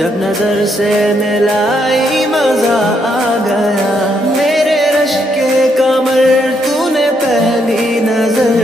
जब नज़र से मिलाई मज़ा आ गया। मेरे रश के कमर, तूने पहली नज़र।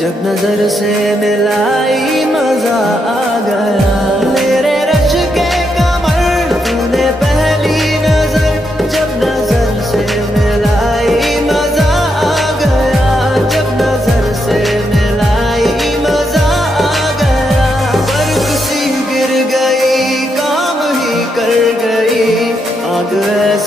जब नज़र से मिलाई मज़ा आ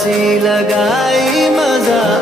हँसी लगाई मज़ा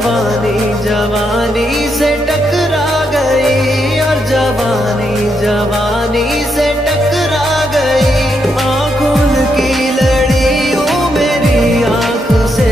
जवानी जवानी से टकरा गई और जवानी जवानी से टकरा गई। आंखुल की लड़ी ओ मेरी आँख से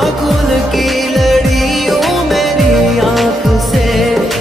आंखुल की लड़ी ओ मेरी आँख से,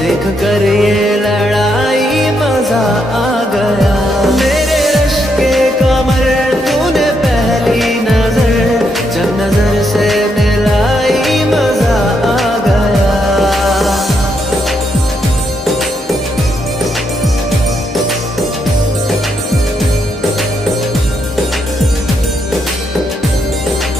देख कर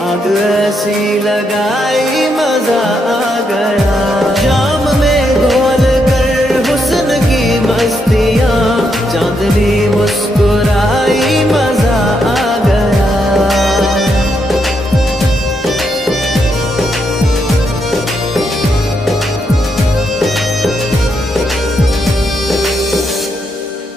आग ऐसी लगाई मज़ा आ गया। जाम